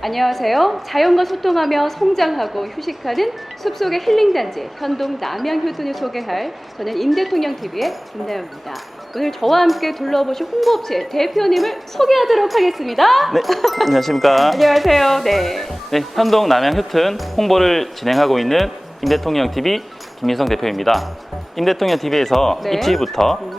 안녕하세요. 자연과 소통하며 성장하고 휴식하는 숲속의 힐링단지 현동 남양휴전을 소개할 저는 임대통령 TV의 김나영입니다. 오늘 저와 함께 둘러보실 홍보업체 대표님을 소개하도록 하겠습니다. 네, 안녕하십니까. 안녕하세요. 네. 네, 현동 남양 휴튼 홍보를 진행하고 있는 임대통령 TV 김민성 대표입니다. 임대통령 TV에서 네. 입지부터 음.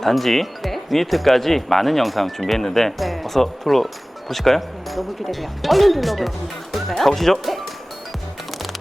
단지, 네. 유니트까지 많은 영상 준비했는데 네. 어서 둘러 보실까요? 네, 너무 기대돼요. 얼른 둘러볼까요? 가보시죠. 네.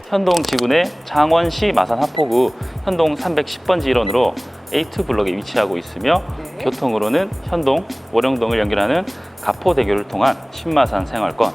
현동 지구내 창원시 마산 하포구 현동 310번지 일원으로 A2 블럭에 위치하고 있으며 네. 교통으로는 현동, 월영동을 연결하는 가포대교를 통한 신마산 생활권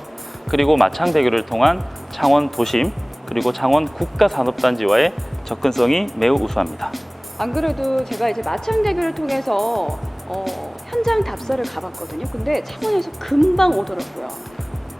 그리고 마창대교를 통한 창원 도심 그리고 창원 국가산업단지와의 접근성이 매우 우수합니다. 안 그래도 제가 이제 마창대교를 통해서 어, 현장 답사를 가봤거든요. 근데 창원에서 금방 오더라고요.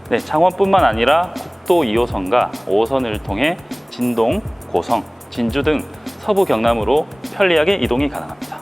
네, 창원뿐만 아니라 국도 2호선과 5호선을 통해 진동, 고성, 진주 등 서부 경남으로 편리하게 이동이 가능합니다.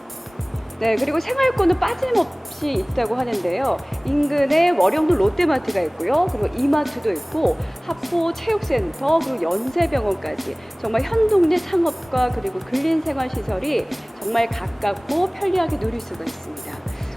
네, 그리고 생활권도 빠짐없이 있다고 하는데요. 인근에 월영도 롯데마트가 있고요. 그리고 이마트도 있고 합포 체육센터 그리고 연세병원까지 정말 현 동네 상업과 그리고 근린 생활 시설이 정말 가깝고 편리하게 누릴 수가 있습니다.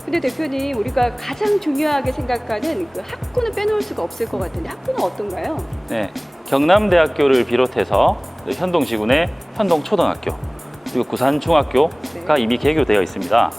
근데 대표님 우리가 가장 중요하게 생각하는 그 학군을 빼놓을 수가 없을 것 같은데 학군은 어떤가요? 네, 경남대학교를 비롯해서 현동지구 내 현동초등학교 그리고 구산중학교가 네. 이미 개교되어 있습니다.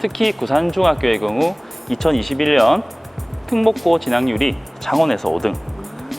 특히 구산중학교의 경우 2021년 특목고 진학률이 창원에서 5등,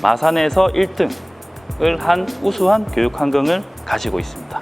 마산에서 1등을 한 우수한 교육 환경을 가지고 있습니다.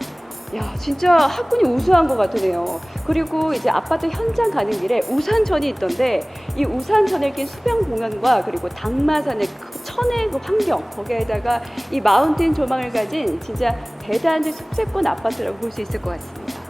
야, 진짜 학군이 우수한 것 같으네요. 그리고 이제 아파트 현장 가는 길에 우산천이 있던데 이 우산천을 낀 수변 공원과 그리고 당마산의 그 천의 그 환경 거기에다가 이 마운틴 조망을 가진 진짜 대단지 숲세권 아파트라고 볼 수 있을 것 같습니다.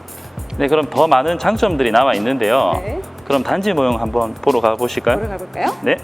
네, 그럼 더 많은 장점들이 남아 있는데요. 네, 그럼 단지 모형 한번 보러 가 보실까요? 보러 가볼까요? 네.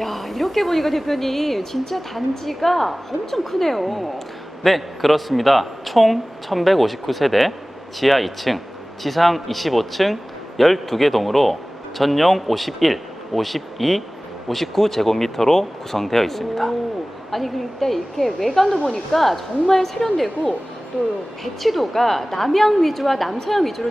야, 이렇게 보니까 대표님 진짜 단지가 엄청 크네요. 네, 그렇습니다. 총 1159세대, 지하 2층, 지상 25층 12개 동으로 전용 51, 52, 59제곱미터로 구성되어 있습니다. 오, 아니 근데 이렇게 외관도 보니까 정말 세련되고 또 배치도가 남양 위주와 남서양 위주로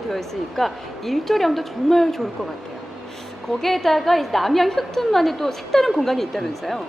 되어 있으니까 일조량도 정말 좋을 것 같아요. 거기에다가 이 남양 휴튼만의 또 색다른 공간이 있다면서요?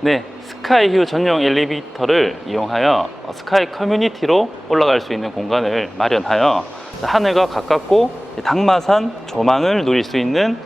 네, 스카이 휴 전용 엘리베이터를 이용하여 스카이 커뮤니티로 올라갈 수 있는 공간을 마련하여 하늘과 가깝고 당마산 조망을 누릴 수 있는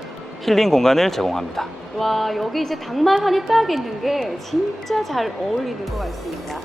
힐링 공간을 제공합니다. 와 여기 이제 당마산이 딱 있는 게 진짜 잘 어울리는 것 같습니다.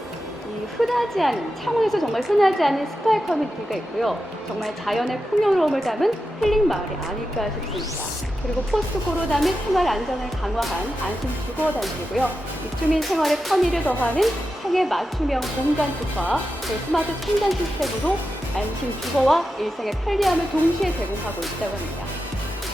이 흔하지 않은 창원에서 정말 흔하지 않은 스카이 커뮤니티가 있고요. 정말 자연의 풍요로움을 담은 힐링 마을이 아닐까 싶습니다. 그리고 포스트 코로나 및 생활 안전을 강화한 안심 주거 단지고요. 입주민 생활에 편의를 더하는 생애 맞춤형 공간 특화, 스마트 첨단 시스템으로 안심 주거와 일상의 편리함을 동시에 제공하고 있다고 합니다.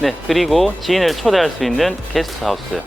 네, 그리고 지인을 초대할 수 있는 게스트하우스,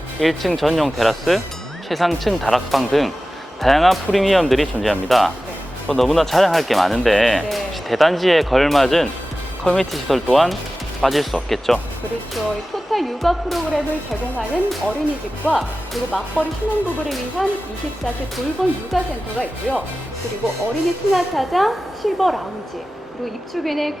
1층 전용 테라스, 최상층 다락방 등 다양한 프리미엄들이 존재합니다. 네. 뭐 너무나 자랑할 게 많은데 네. 혹시 대단지에 걸맞은 커뮤니티 시설 또한 빠질 수 없겠죠. 그렇죠. 이 토탈 육아 프로그램을 제공하는 어린이집과 그리고 맞벌이 신혼부부를 위한 24시 돌봄 육아센터가 있고요. 그리고 어린이 승하차장, 실버 라운지, 그리고 입주민의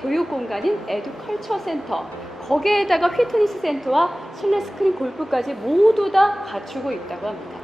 교육 공간인 에듀컬처 센터, 거기에다가 휘트니스 센터와 실내 스크린 골프까지 모두 다 갖추고 있다고 합니다.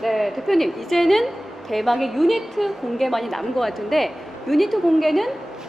네, 대표님, 이제는 대망의 유니트 공개만이 남은 것 같은데 유니트 공개는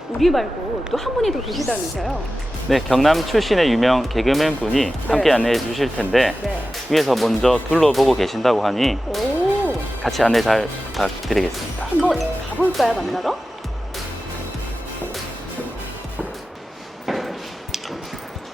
우리 말고 또 한 분이 더 계시다면서요? 네, 경남 출신의 유명 개그맨 분이 함께 안내해 주실 텐데 네. 위에서 먼저 둘러보고 계신다고 하니 오, 같이 안내 잘 부탁드리겠습니다. 한번 가볼까요, 만나러?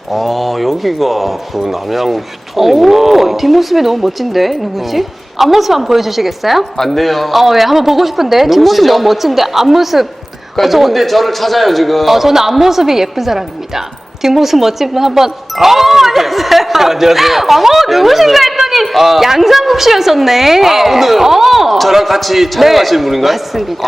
아 여기가 그 남양 오, 휴톤이구나. 뒷모습이 너무 멋진데 누구지? 어. 앞모습 한번 보여주시겠어요? 안 돼요. 어, 왜 한번 보고 싶은데 뒷모습 누구시죠? 너무 멋진데 앞모습. 그러니까 어, 저, 누군데 저를 찾아요 지금. 어, 저는 앞모습이 예쁜 사람입니다. 뒷모습 멋진 분 한번. 아, 네. 안녕하세요. 어머, 네, 누구신가 안녕하세요. 했더니 아. 양상국 씨였었네. 아 오늘 어. 저랑 같이 촬영하시는 분인가요? 맞습니다.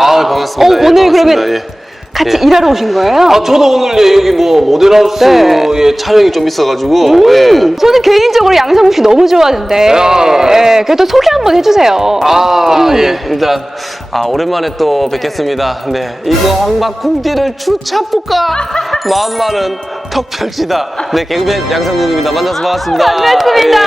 아 반갑습니다. 어, 예, 오늘 반갑습니다. 그러면 예. 같이 예. 일하러 오신 거예요? 아, 저도 오늘 예, 여기 뭐 모델하우스에 네. 촬영이 좀 있어가지고. 음, 예. 저는 개인적으로 양상국 씨 너무 좋아하는데 야. 예, 그래도 소개 한번 해주세요. 아, 음. 예, 일단, 아, 오랜만에 또 뵙겠습니다. 네, 이거 황박 궁디를 주차 볶아! 마음만은 턱 펼치다. 네, 개그맨 양상국입니다. 만나서 반갑습니다. 반갑습니다.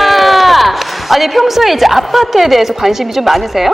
예. 아니 평소에 이제 아파트에 대해서 관심이 좀 많으세요?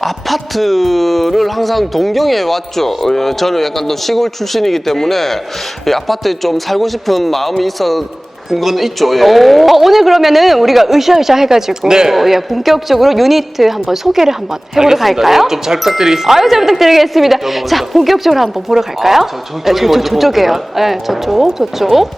아파트를 항상 동경해 왔죠. 예, 저는 약간 또 시골 출신이기 때문에 이 아파트에 좀 살고 싶은 마음이 있었던 건 있죠. 예. 어, 오늘 그러면은 우리가 으쌰으쌰 해가지고 네. 예, 본격적으로 유니트 한번 소개를 한번 해보러 알겠습니다. 갈까요? 예, 좀잘 부탁드리겠습니다. 아유 잘 부탁드리겠습니다. 저 먼저. 자 본격적으로 한번 보러 갈까요? 아, 저- 저- 네, 저기 저, 먼저 저, 저쪽이에요. 볼까요? 네, 저쪽 저쪽.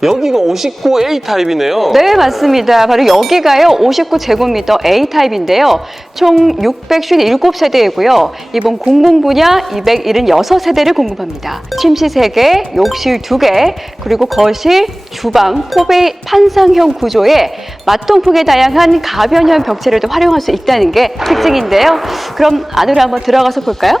여기가 59A 타입이네요. 네 맞습니다. 바로 여기가요 59 제곱미터 A 타입인데요. 총 657세대이고요. 이번 공공 분야 276세대를 공급합니다. 침실 3개, 욕실 2개, 그리고 거실, 주방, 포베 판상형 구조에 마통풍의 다양한 가변형 벽체를 또 활용할 수 있다는 게 특징인데요. 그럼 안으로 한번 들어가서 볼까요?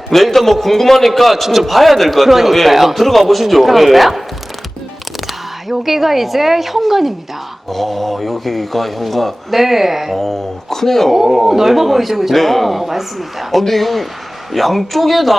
네, 일단 뭐 궁금하니까 직접 봐야 될 것 같아요. 그러니까요. 예, 그럼 들어가 보시죠. 들어갈까요? 자 여기가 이제 현관입니다. 어, 여기가 현관. 네. 어, 크네요. 오, 넓어 네. 보이죠, 그죠? 네. 맞습니다. 어, 근데 여기 양쪽에 다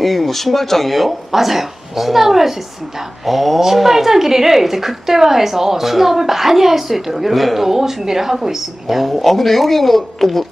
이 뭐 신발장이에요? 맞아요. 수납을 할 수 있습니다. 어. 신발장 길이를 이제 극대화해서 네. 수납을 많이 할 수 있도록 이렇게 네. 또 준비를 하고 있습니다. 어, 아, 근데 여기는 또 뭐.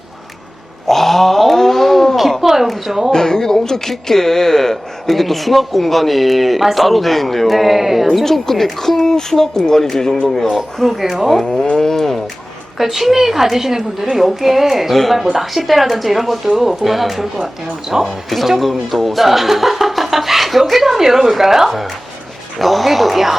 아. 어, 깊어요, 그죠? 야, 여기는 엄청 깊게 이렇게 네. 또 수납 공간이 맞습니다. 따로 되어 있네요. 네, 어, 아주 엄청 깊게. 근데 큰 수납 공간이죠, 이 정도면. 그러게요. 오. 그러니까 취미 가지시는 분들은 여기에 네. 정말 뭐 낚싯대라든지 이런 것도 보관하면 네. 좋을 것 같아요, 그죠? 어, 비상금도 네. 쓰고. 여기도 한번 열어볼까요? 네. 여기도, 야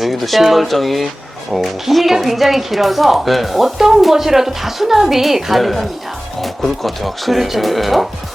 여기도 진짜 신발장이 어, 길이가 또- 굉장히 길어서 네. 어떤 것이라도 다 수납이 가능합니다. 어, 그럴 것 같아요, 확실히. 그렇죠, 예, 그렇죠. 예.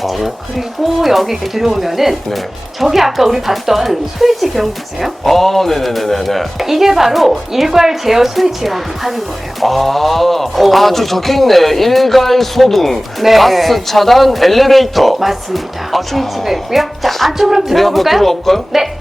바로. 그리고 여기 이렇게 들어오면은 네. 저기 아까 우리 봤던 스위치 기억나세요? 아, 네네네네네. 이게 바로 일괄 제어 스위치라고 하는 거예요. 아, 오. 아, 저기 적혀 있네. 일괄 소등, 네. 가스 차단, 엘리베이터. 맞습니다. 아, 스위치가 자. 있고요. 자, 안쪽으로 한번 우리 들어가 볼까요? 들어가 볼까요? 네.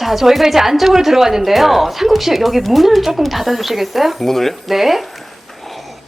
자, 저희가 이제 안쪽으로 들어왔는데요. 네. 상국 씨 여기 문을 조금 닫아 주시겠어요? 문을요? 네.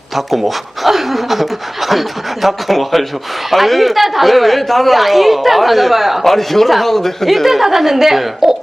닫고 뭐? 아니, 닫고 뭐 하려고? 아, 일단 닫아봐요. 왜, 왜 닫아요? 자, 일단 아니, 닫아봐요. 아니, 자, 열어놔도 되는데. 일단 닫았는데, 네. 어?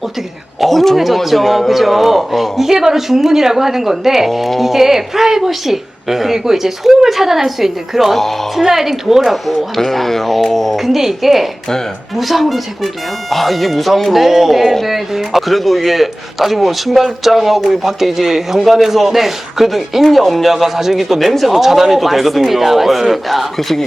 어떻게 돼요? 어, 조용해졌죠. 조용하지네. 그죠? 어. 이게 바로 중문이라고 하는 건데, 어. 이게 프라이버시, 네. 그리고 이제 소음을 차단할 수 있는 그런 아. 슬라이딩 도어라고 합니다. 네, 어. 근데 이게 네. 무상으로 제공돼요. 아, 이게 무상으로? 네, 네, 네, 네. 아, 그래도 이게 따지보면 신발장하고 이 밖에 이제 현관에서 네. 그래도 있냐 없냐가 사실 이게 또 냄새도 어, 차단이 또 맞습니다, 되거든요. 맞습니다. 예. 그래서 이게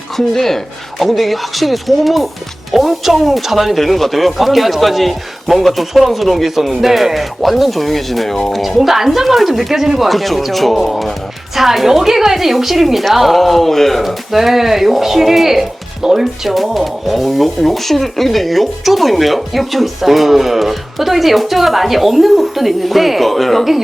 큰데, 아, 근데 이게 확실히 소음은 엄청 차단이 되는 것 같아요. 밖에 그럼요. 아직까지 뭔가 좀 소란스러운 게 있었는데 네. 완전 조용해지네요. 뭔가 안정감이 좀 느껴지는 것 같아요. 그렇죠, 그죠? 그렇죠. 네. 자, 여기가 이제 욕실입니다. 어, 예. 네, 욕실이 어. 넓죠. 어, 욕, 욕실, 근데 욕조도 있네요? 욕조 있어요. 예. 보통 이제 욕조가 많이 없는 곳도 있는데 그러니까, 예. 여기는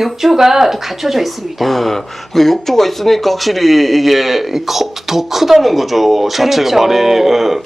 욕조가 또 갖춰져 있습니다. 예. 그 욕조가 있으니까 확실히 이게 커- 더 크다는 거죠. 자체가 그렇죠. 말이. 예.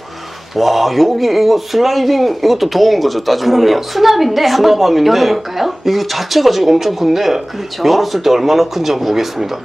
와, 여기 이거 슬라이딩 이것도 도운 거죠, 따지면. 그럼요. 수납인데 한번 수납함인데 열어볼까요? 이거 자체가 지금 엄청 큰데 그렇죠. 열었을 때 얼마나 큰지 한번 보겠습니다.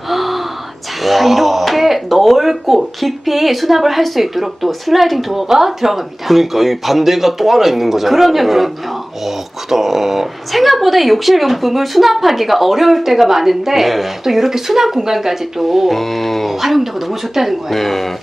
자, 와. 이렇게 넓고 깊이 수납을 할 수 있도록 또 슬라이딩 도어가 들어갑니다. 그러니까 이 반대가 또 하나 있는 거잖아요. 그럼요, 예. 그럼요. 어, 크다. 어. 생각보다 이 욕실 용품을 수납하기가 어려울 때가 많은데 네. 또 이렇게 수납 공간까지 또 음. 활용도가 너무 좋다는 거예요. 네.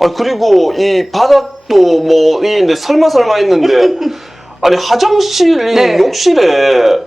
아 그리고 이 바닥도 뭐 이인데 설마 설마 했는데 아니 화장실 이 네. 욕실에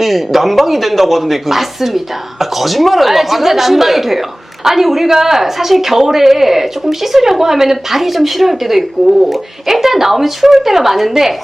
이 난방이 된다고 하던데 그 맞습니다. 아, 거짓말하지 마. 아, 진짜 난방이 돼요. 아니 우리가 사실 겨울에 조금 씻으려고 하면은 발이 좀 시려울 때도 있고 일단 나오면 추울 때가 많은데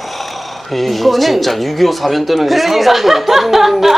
이, 이거는- 진짜 6.25 사변 때는 이제 그러니까. 상상도 못하는 일인데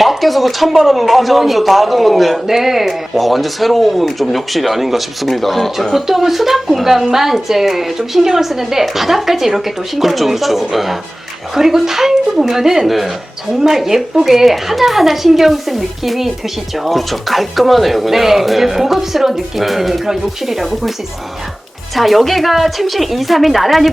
밖에서 그 찬바람 맞으면서 다 하던 건데 네. 와 완전 새로운 좀 욕실이 아닌가 싶습니다. 그렇죠. 예. 보통은 수납 공간만 이제 좀 신경을 쓰는데 바닥까지 이렇게 또 신경을 그렇죠, 그렇죠. 썼습니다. 예. 그리고 타일도 보면은 네. 정말 예쁘게 하나하나 신경 쓴 느낌이 드시죠. 그렇죠. 깔끔하네요, 그냥. 네, 굉장히 예. 고급스러운 느낌이 네. 드는 그런 욕실이라고 볼 수 있습니다. 자, 여기가 침실 2, 3이 나란히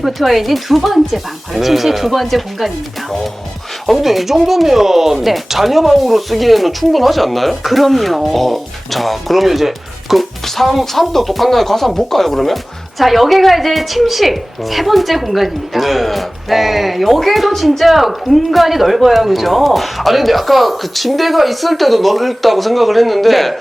붙어 있는 두 번째 방, 바로 네. 침실 두 번째 공간입니다. 어. 아 근데 이 정도면 네. 자녀 방으로 쓰기에는 충분하지 않나요? 그럼요. 어, 자 그러면 이제 그 삶, 삶도 똑같나요? 가서 한번 볼까요 그러면? 자, 여기가 이제 침실 세 번째 공간입니다. 네. 네, 여기도 진짜 공간이 넓어요, 그죠? 아니 근데 아까 그 침대가 있을 때도 넓다고 생각을 했는데 네.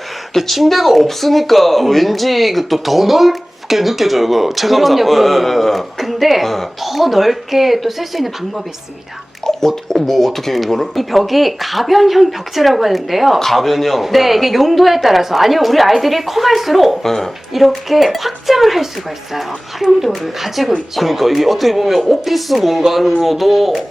이게 침대가 없으니까 왠지 그또더 넓게 느껴져요 그 체감상. 그럼요, 그럼요. 예, 예, 예. 근데 네. 더 넓게 또 쓸 수 있는 방법이 있습니다. 어, 어, 뭐 어떻게 이거를? 이 벽이 가변형 벽체라고 하는데요. 가변형. 네, 이게 용도에 따라서 아니면 우리 아이들이 커갈수록 네. 이렇게 확장을 할 수가 있어요. 활용도를 가지고 있죠. 그러니까 이게 어떻게 보면 오피스 공간으로도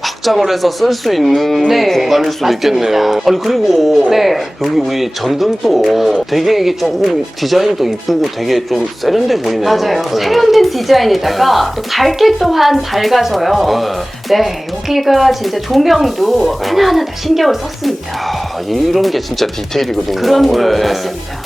확장을 해서 쓸 수 있는 네, 공간일 수도 맞습니다. 있겠네요. 아니 그리고 네. 여기 우리 전등도 되게 이게 조금 디자인도 이쁘고 되게 좀 세련돼 보이네요. 맞아요. 네. 세련된 디자인에다가 또 밝게 또한 밝아서요. 네. 네, 여기가 진짜 조명도 네. 하나하나 다 신경을 썼습니다. 아, 이런 게 진짜 디테일이거든요. 그럼요, 네. 맞습니다.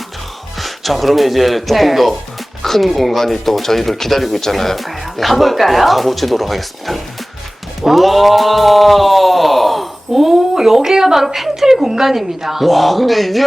자, 그러면 이제 조금 네. 더 큰 공간이 또 저희를 기다리고 있잖아요. 그럴까요? 네, 가볼까요? 네. 한번, 네, 가보시도록 하겠습니다. 와. 와. 오, 여기가 바로 팬트리 공간입니다. 와, 근데 이게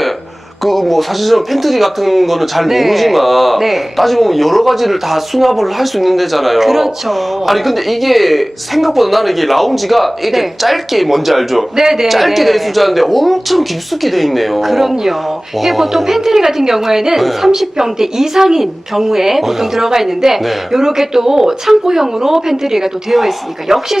그 뭐 사실 저는 팬트리 같은 거는 잘 네. 모르지만 네. 따지고 보면 여러 가지를 다 수납을 할 수 있는 데잖아요. 그렇죠. 아니 근데 이게 생각보다 나는 이게 라운지가 이게 네. 짧게 뭔지 알죠? 네네. 짧게 돼 있었는데 엄청 깊숙이 돼 있네요. 그럼요. 이게 와. 보통 팬트리 같은 경우에는 네. 30평대 이상인 경우에 보통 네. 들어가 있는데 네. 이렇게 또 창고형으로 팬트리가 또 되어 있으니까 역시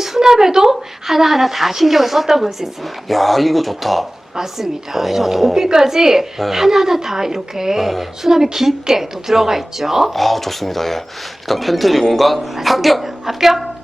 수납에도 하나하나 다 신경을 썼다고 볼 수 있습니다. 야 이거 좋다. 맞습니다. 오. 그래서 오피까지 네. 하나하나 다 이렇게 네. 수납이 깊게 또 들어가 있죠. 아 좋습니다. 예. 일단 팬트리 공간 맞습니다. 합격. 합격.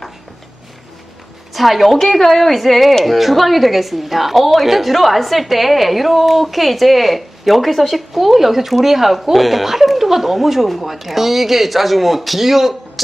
자 여기가요 이제 네. 주방이 되겠습니다. 어 일단 네. 들어왔을 때 이렇게 이제 여기서 씻고 여기서 조리하고 네. 활용도가 너무 좋은 것 같아요. 이게 따지고 뭐디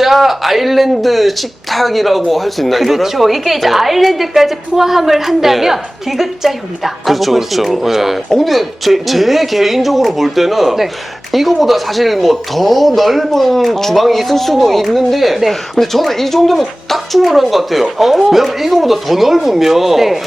어짜 아일랜드 식탁이라고 할 수 있나 이거를? 그렇죠. 이게 이제 네. 아일랜드까지 포함을 한다면 디귿자형이다. 그렇죠, 그렇죠. 예. 어, 근데 제, 제 개인적으로 볼 때는 네. 이거보다 사실 뭐 더 넓은 어. 주방이 있을 수도 있는데, 네. 근데 저는 이 정도면 딱 충분한 것 같아요. 어. 왜냐면 이거보다 더 넓으면, 네.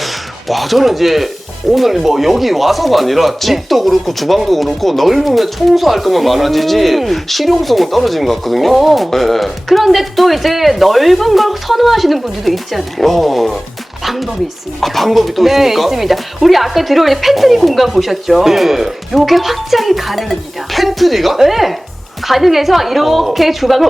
와, 저는 이제 오늘 뭐 여기 와서가 아니라 집도 그렇고 주방도 그렇고 넓으면 청소할 것만 많아지지 음. 실용성은 떨어지는 것 같거든요. 어. 예, 예. 그런데 또 이제 넓은 걸 선호하시는 분들도 있잖아요. 어. 방법이 있습니다. 아, 방법이 또 네, 있습니까? 있습니다. 우리 아까 들어온 팬트리 어. 공간 보셨죠? 예. 요게 확장이 가능합니다. 팬트리가? 네. 가능해서 어. 이렇게 주방을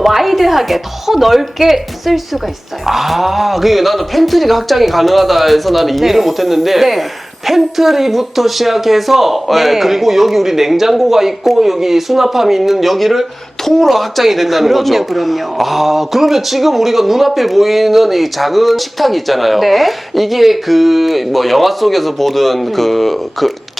와이드하게 더 넓게 쓸 수가 있어요. 아, 그게 나는 팬트리가 확장이 가능하다 해서 나는 이해를 네. 못했는데 네. 팬트리부터 시작해서 네. 예, 그리고 여기 우리 냉장고가 있고 여기 수납함이 있는 여기를 통으로 확장이 된다는 그럼요, 거죠. 그럼요. 아, 그러면 지금 우리가 눈앞에 보이는 이 작은 식탁이 있잖아요. 네. 이게 그 뭐 영화 속에서 보던 그, 그,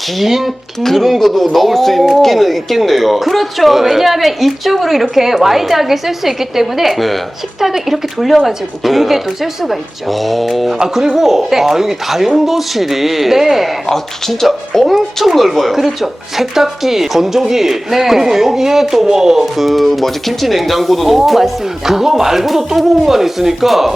긴, 그런 것도 넣을 수 오. 있기는 있겠네요. 그렇죠. 네. 왜냐하면 이쪽으로 이렇게 와이드하게 쓸 수 있기 때문에 네. 식탁을 이렇게 돌려가지고 네. 길게도 쓸 수가 있죠. 오. 아, 그리고, 네. 아, 여기 다용도실이. 네. 아, 진짜 엄청 넓어요. 그렇죠. 세탁기, 건조기, 네. 그리고 여기에 또 뭐 그 뭐지 김치 냉장고도 어, 넣고 맞습니다. 그거 말고도 또 공간이 있으니까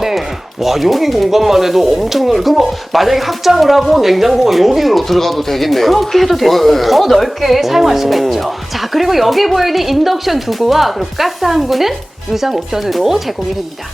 네. 와 여기 공간만 해도 엄청 넓. 그럼 뭐 만약에 확장을 하고 냉장고가 여기로 들어가도 되겠네요. 그렇게 해도 되고 네, 네. 더 넓게 사용할 수가 오. 있죠. 자 그리고 여기 보이는 인덕션 두 구와 그리고 가스 항구는 유상 옵션으로 제공이 됩니다.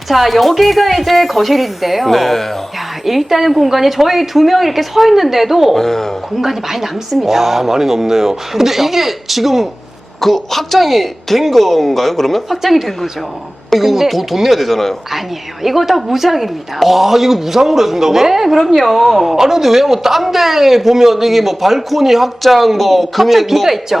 자 여기가 이제 거실인데요. 네. 야 일단은 공간이 저희 두 명 이렇게 서 있는데도 네. 공간이 많이 남습니다. 와 많이 넓네요. 근데 그렇죠. 이게 지금 그 확장이 된 건가요? 그러면 확장이 된 거죠. 이거 근데 돈, 돈 내야 되잖아요. 아니에요. 이거 다 무상입니다. 아 이거 무상으로 해준다고요? 네, 그럼요. 아니 근데 왜냐면 딴 데 보면 이게 뭐 발코니 확장 뭐 금액 확장기가 뭐, 있죠.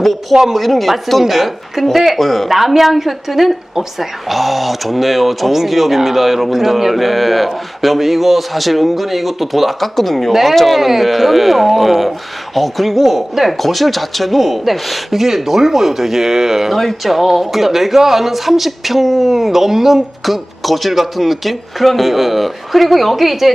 뭐 포함 뭐 이런 게 맞습니다. 있던데. 근데 어, 예. 남양 휴트는 없어요. 아 좋네요. 좋은 없습니다. 기업입니다, 여러분들. 그럼요, 예. 그럼요. 왜냐면 이거 사실 은근히 이것도 돈 아깝거든요. 네, 확장하는데. 그럼요. 예. 아 그리고 네. 거실 자체도 네. 이게 넓어요, 되게. 넓죠. 그 넓- 내가 아는 30평 넘는 그 거실 같은 느낌? 그럼요. 예, 예. 그리고 여기 이제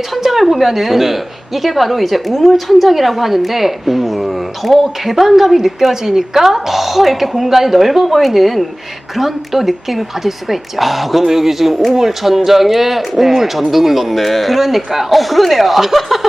천장을 보면은 네. 이게 바로 이제 우물 천장이라고 하는데 우물. 음. 더 개방감이 느껴지니까 더 아. 이렇게 공간이 넓어 보이는 그런 또 느낌을 받을 수가 있죠. 아, 그럼 여기 지금 우물 천장에 우물 전등을 넣네. 그러니까요. 어, 그러네요.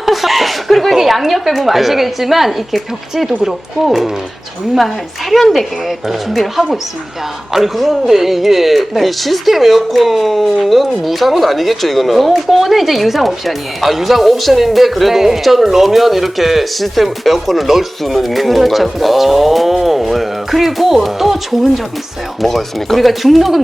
그리고 이게 어. 양옆에 보면 아시겠지만 이렇게 벽지도 그렇고 음. 정말 세련되게 또 네. 준비를 하고 있습니다. 아니 그런데 이게 네. 이 시스템 에어컨 은 무상은 아니겠죠 이거는? 요거는 이제 유상 옵션이에요. 아 유상 옵션인데 그래도 네. 옵션을 넣으면 이렇게 시스템 에어컨을 넣을 수는 있는 그렇죠, 건가요? 그렇죠. 아, 네. 그리고 네. 또 좋은 점이 있어요. 뭐가 있습니까? 우리가 중도금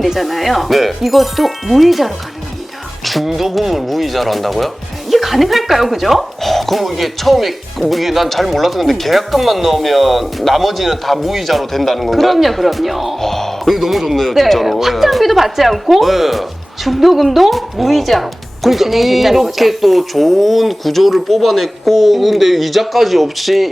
내잖아요. 네. 이것도 무이자로 가능합니다. 중도금을 무이자로 한다고요? 이게 가능할까요, 그죠? 어, 그럼 이게 처음에 뭐 이게 난 잘 몰랐었는데 음. 계약금만 넣으면 나머지는 다 무이자로 된다는 건가요? 그럼요, 그럼요. 아, 이게 너무 좋네요 네, 진짜로. 확장비도 받지 않고 네. 중도금도 무이자로 그러니까 진행이 된다는 거죠. 이렇게 또 좋은 구조를 뽑아냈고 근데 이자까지 없이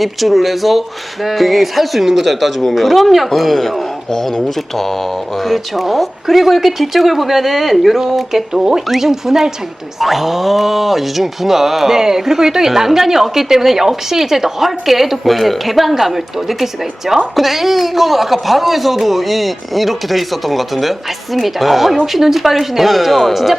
입주를 해서 네. 그게 살 수 있는 거잖아요 따지 보면. 그럼요, 그럼요. 아 너무 좋다. 네. 그렇죠. 그리고 이렇게 뒤쪽을 보면은 이렇게 또 이중 분할창이 또 있어요. 아 이중 분할. 네, 그리고 또이 네. 난간이 없기 때문에 역시 이제 넓게 또 보이는 네. 개방감을 또 느낄 수가 있죠. 근데 이거는 아까 방에서도 이 이렇게 돼 있었던 것 같은데요? 맞습니다. 네. 어, 역시 눈치 빠르시네요. 네. 그죠? 진짜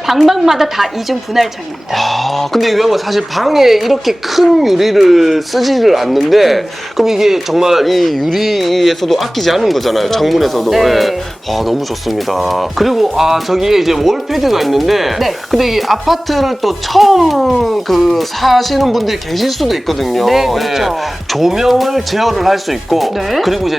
방방마다 다 이중 분할창입니다. 아 근데 이거 사실 방에 이렇게 큰 유리를 쓰지를 않는데 음. 그럼 이게 정말 이 유리에서도 아끼지 않은 거잖아요 그럼요. 창문에서도 네. 예. 아 너무 좋습니다 그리고 아 저기에 이제 월패드가 있는데 네. 근데 이 아파트를 또 처음 그 사시는 분들이 계실 수도 있거든요 네, 그렇죠. 예. 조명을 제어를 할 수 있고 네. 그리고 이제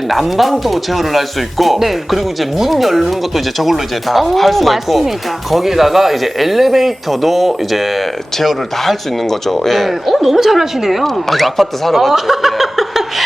난방도 제어를 할 수 있고 네. 그리고 이제 문 열는 것도 이제 저걸로 이제 다 어, 할 수가 맞습니다. 있고 거기다가 이제 엘리베이터도 이제 제어를 다 할 수 있는 거죠. 예. 네. 어, 너무 잘하시네요. 아, 저 아파트 사러 어. 갔죠. 예.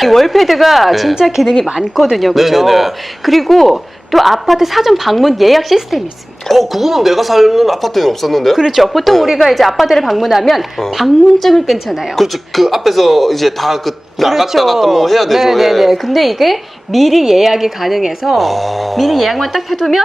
이 월패드가 네. 진짜 기능이 많거든요. 그죠? 네네네. 그리고 또 아파트 사전 방문 예약 시스템이 있습니다. 어, 그거는 내가 사는 아파트는 없었는데? 그렇죠. 보통 네. 우리가 이제 아파트를 방문하면 어. 방문증을 끊잖아요. 그렇죠. 그 앞에서 이제 다그 나갔다 갔다 뭐 해야 되죠. 그렇죠. 네네네. 예. 근데 이게 미리 예약이 가능해서 아. 미리 예약만 딱 해두면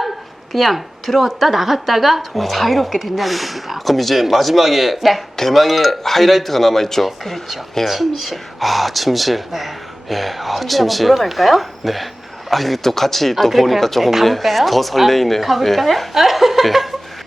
그냥 들어왔다 나갔다가 정말 아. 자유롭게 된다는 겁니다. 그럼 이제 마지막에 네. 대망의 하이라이트가 남아 있죠. 그렇죠. 예. 침실. 아, 침실. 네. 예, 아, 침실 한번. 보러 갈까요? 네. 아, 이게 또 같이 아, 또 그럴까요? 보니까 조금 네, 예, 가볼까요? 더 설레이네요. 아, 가볼까요? 예. 예.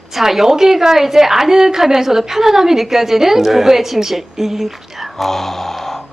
자, 여기가 이제 아늑하면서도 편안함이 느껴지는 네. 부부의 침실 1, 2부다. 아,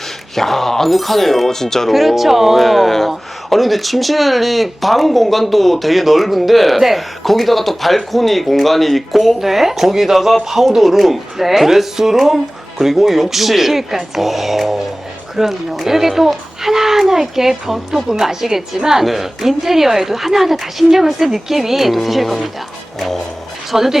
야, 아늑하네요, 진짜로. 그렇죠. 예. 아니, 근데 침실이 방 공간도 되게 넓은데, 네. 거기다가 또 발코니 공간이 있고, 네. 거기다가 파우더룸, 네. 드레스룸, 그리고 욕실. 욕실까지. 어, 그럼요. 네. 이렇게 또 하나하나 이렇게 벽도 보면 아시겠지만 네. 인테리어에도 하나하나 다 신경을 쓴 느낌이 또 드실 음. 겁니다. 어, 저는 또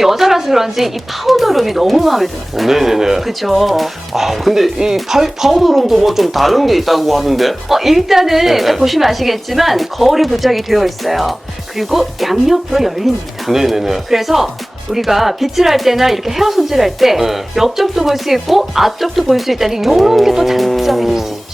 여자라서 그런지 이 파우더룸이 너무 마음에 들었어요. 네네네. 그죠? 아, 근데 이 파, 파우더룸도 뭐 좀 다른 게 있다고 하던데? 어, 일단은 네. 딱 보시면 아시겠지만 거울이 부착이 되어 있어요. 그리고 양옆으로 열립니다. 네네네. 그래서 우리가 빗질 할 때나 이렇게 헤어 손질할 때 네. 옆쪽도 볼 수 있고 앞쪽도 볼 수 있다는 이런 게또 음. 장점이 될수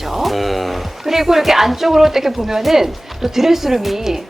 있죠. 네. 그리고 이렇게 안쪽으로 이렇게 보면은 또 드레스룸이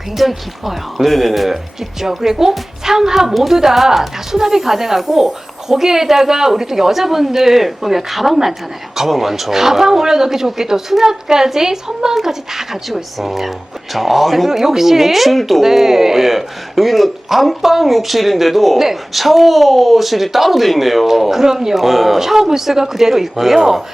굉장히 깊어요. 네네네. 깊죠. 그리고 상하 모두 다, 다 수납이 가능하고 거기에다가 우리 또 여자분들 보면 가방 많잖아요. 가방 많죠. 가방 올려놓기 좋게 또 수납까지 선반까지 다 갖추고 있습니다. 어. 자, 아, 자, 욕, 그리고 욕실. 욕실도 네. 예. 여기는 안방 욕실인데도 네. 샤워실이 따로 돼 있네요. 그럼요. 네. 샤워 부스가 그대로 있고요.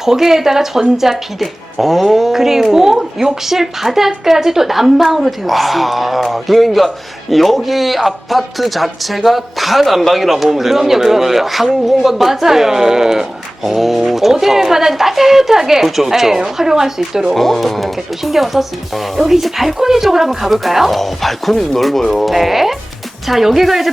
거기에다가 전자 비데 어. 그리고 욕실 바닥까지 또 난방으로 되어 있습니다. 아, 그러니까 여기 아파트 자체가 다 난방이라 보면 되는 그럼요, 거네요. 그럼요. 한 공간도 맞아요. 예. 오, 좋다. 어딜 가나 따뜻하게 그렇죠, 그렇죠. 예, 활용할 수 있도록 어. 또 그렇게 또 신경을 썼습니다. 어. 여기 이제 발코니 쪽으로 한번 가볼까요? 어, 발코니도 넓어요. 네. 자, 여기가 이제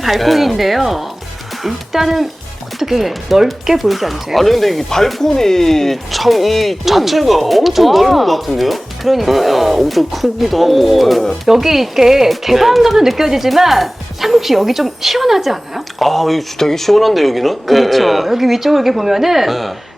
발코니인데요. 일단은 어떻게 넓게 보이지 않으세요? 아니 근데 이 발코니 창이 자체가 엄청 와. 넓은 것 같은데요? 그러니까요. 예, 예. 엄청 크기도 하고. 오, 예. 여기 이렇게 개방감도 느껴지지만 상국 씨 여기 좀 시원하지 않아요? 아, 여기 되게 시원한데 여기는? 그렇죠. 예, 예. 여기 위쪽을 이렇게 보면은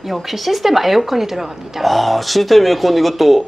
예. 역시 시스템 에어컨이 들어갑니다. 아, 시스템 에어컨 이것도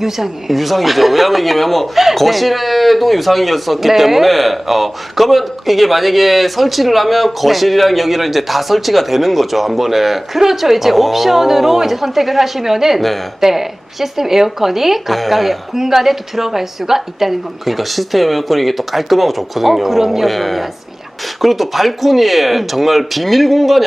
유상이에요. 유상이죠. 왜냐면 이게 왜냐면 거실에도 유상이었었기 네. 때문에 어 그러면 이게 만약에 설치를 하면 거실이랑 여기랑 이제 다 설치가 되는 거죠 한 번에. 그렇죠. 이제 어. 옵션으로 이제 선택을 하시면은 네. 네. 시스템 에어컨이 각각의 네. 공간에 또 들어갈 수가 있다는 겁니다. 그러니까 시스템 에어컨이 이게 또 깔끔하고 좋거든요. 어, 그럼요, 예. 그럼요, 맞습니다. 그리고 또 발코니에 정말 비밀 공간이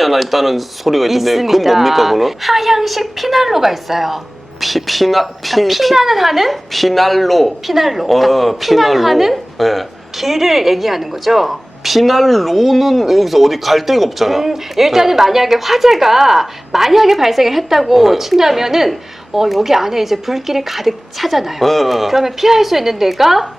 하나 있다는 소리가 있던데 있습니다. 그건 뭡니까 그거는? 하향식 피난로가 있어요. 피 피나 피, 피 피난을 하는 피날로. 피난로. 어, 그러니까 피날로. 피난하는 예. 길을 얘기하는 거죠. 피날로는 여기서 어디 갈 데가 없잖아. 음, 일단은 네. 만약에 화재가 만약에 발생을 했다고 네. 친다면은 어, 여기 안에 이제 불길이 가득 차잖아요. 예, 예. 그러면 피할 수 있는 데가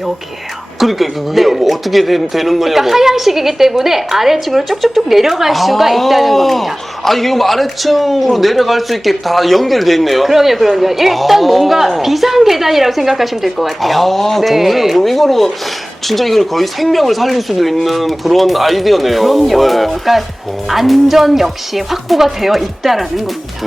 여기예요. 그러니까 그게 네. 뭐 어떻게 되, 는 거냐고. 그러니까 하향식이기 때문에 아래층으로 쭉쭉쭉 내려갈 수가 아. 있다는 겁니다. 아 이게 그럼 아래층으로 내려갈 수 있게 다 연결돼 있네요. 그럼요, 그럼요. 일단 아. 뭔가 비상 계단이라고 생각하시면 될 것 같아요. 아, 좋네요. 그럼 이거는 진짜 이거는 거의 생명을 살릴 수도 있는 그런 아이디어네요. 그럼요. 네. 그러니까 오. 안전 역시 확보가 되어 있다라는 겁니다.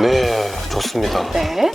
네, 좋습니다. 네.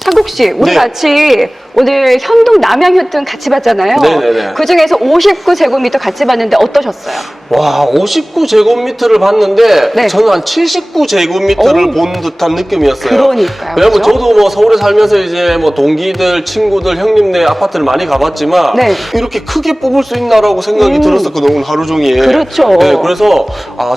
창국 씨, 우리 네. 같이 오늘 현동 남양휴등 같이 봤잖아요. 네네네. 그 중에서 59제곱미터 같이 봤는데 어떠셨어요? 와, 59제곱미터를 봤는데 네. 저는 한 79제곱미터를 오. 본 듯한 느낌이었어요. 그러니까요, 왜냐면 그죠? 저도 뭐 서울에 살면서 이제 뭐 동기들, 친구들, 형님네 아파트를 많이 가봤지만 네. 이렇게 크게 뽑을 수 있나라고 생각이 음. 들었었거든요. 오늘 하루 종일. 그렇죠. 네, 그래서 아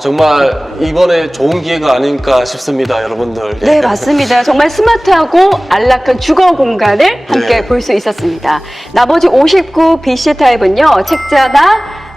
정말 이번에 좋은 기회가 아닐까 싶습니다, 여러분들. 네, 맞습니다. 정말 스마트하고 안락한 주거 공간을 함께 네. 볼 수 있었습니다. 나머지 59 BC 타입은요, 책자나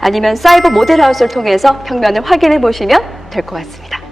아니면 사이버 모델하우스를 통해서 평면을 확인해 보시면 될 것 같습니다.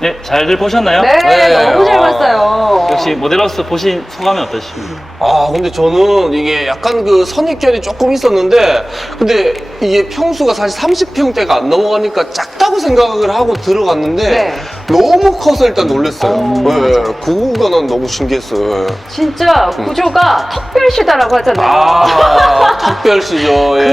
네, 잘들 보셨나요? 네. 너무 잘 아. 봤어요. 역시 모델하우스 보신 소감이 어떠십니까? 아 근데 저는 이게 약간 그 선입견이 조금 있었는데 근데 이게 평수가 사실 30평대가 안 넘어가니까 작다고 생각을 하고 들어갔는데 네. 너무 커서 일단 놀랐어요. 어, 네, 그거가 난 너무 신기했어요. 예. 진짜 구조가 특별시다라고 하잖아요. 아 특별시죠. 예.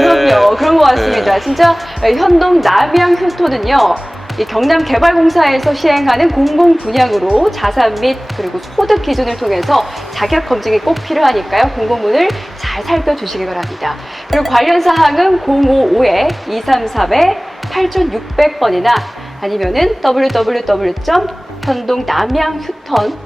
그럼요. 그런 것 같습니다. 네. 진짜 현동 남양 휴토는요. 이 경남 개발공사에서 시행하는 공공 분양으로 자산 및 그리고 소득 기준을 통해서 자격 검증이 꼭 필요하니까요. 공고문을 잘 살펴주시기 바랍니다. 그리고 관련 사항은 055에 233에 8600번이나 아니면은 www.현동 남양휴턴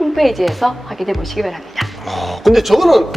홈페이지에서 확인해 보시기 바랍니다. 아, 근데 저거는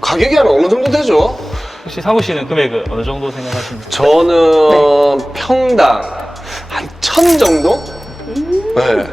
가격이 한 어느 정도 되죠? 혹시 상우 씨는 금액을 어느 정도 생각하십니까? 저는 평당 한 천 정도? 네.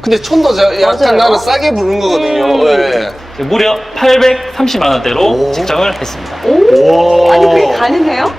근데 천도 자- 약간 맞아요. 나는 싸게 부른 거거든요. 음. 네. 무려 830만 원대로 오. 책정을 했습니다. 오, 와. 아니 그게 가능해요?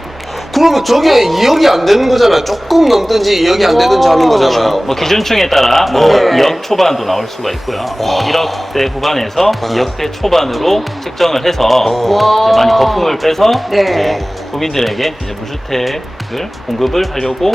그러면 저게 2억이 안 되는 거잖아요. 조금 넘든지 2억이 안 되든지 하는 거잖아요. 뭐 기준층에 따라 뭐 네. 2억 초반도 나올 수가 있고요. 뭐 1억대 후반에서 네. 2억대 초반으로 책정을 해서 어. 이제 많이 거품을 빼서 네. 이제 도민들에게 이제 무주택을 공급을 하려고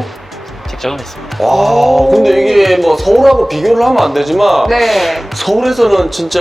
책정을 했습니다. 와, 근데 이게 뭐 서울하고 비교를 하면 안 되지만 네. 서울에서는 진짜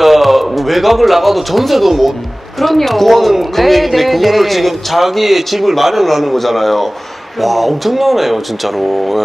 외곽을 나가도 전세도 못 그럼요. 구하는 금액인데 네, 네, 그거를 네. 지금 자기 집을 마련을 하는 거잖아요. 와, 엄청나네요, 진짜로.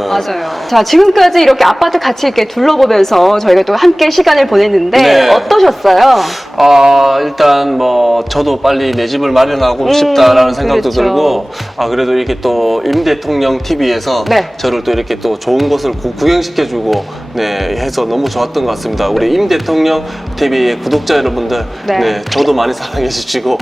예. 맞아요. 자, 지금까지 이렇게 아파트 같이 이렇게 둘러보면서 저희가 또 함께 시간을 보냈는데 네. 어떠셨어요? 아 일단 뭐 저도 빨리 내 집을 마련하고 음, 싶다라는 생각도 그렇죠. 들고 아 그래도 이렇게 또 임 대통령 TV에서 네. 저를 또 이렇게 또 좋은 곳을 구- 구경시켜주고 네 해서 너무 좋았던 것 같습니다. 우리 임 대통령 TV의 구독자 여러분들 네. 네, 저도 많이 사랑해 주시고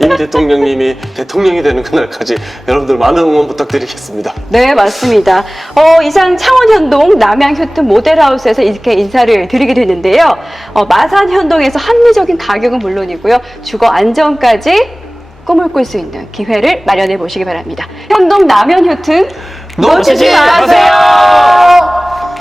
임 대통령님이 대통령이 되는 그날까지 여러분들 많은 응원 부탁드리겠습니다. 네, 맞습니다. 어, 이상 창원현동 남양휴튼 모델하우스에서 이렇게 인사를 드리게 되는데요. 어, 마산현동에서 합리적인 가격은 물론이고요. 주거 안정까지 꿈을 꿀 수 있는 기회를 마련해 보시기 바랍니다. 현동 남양휴튼 놓치지 마세요.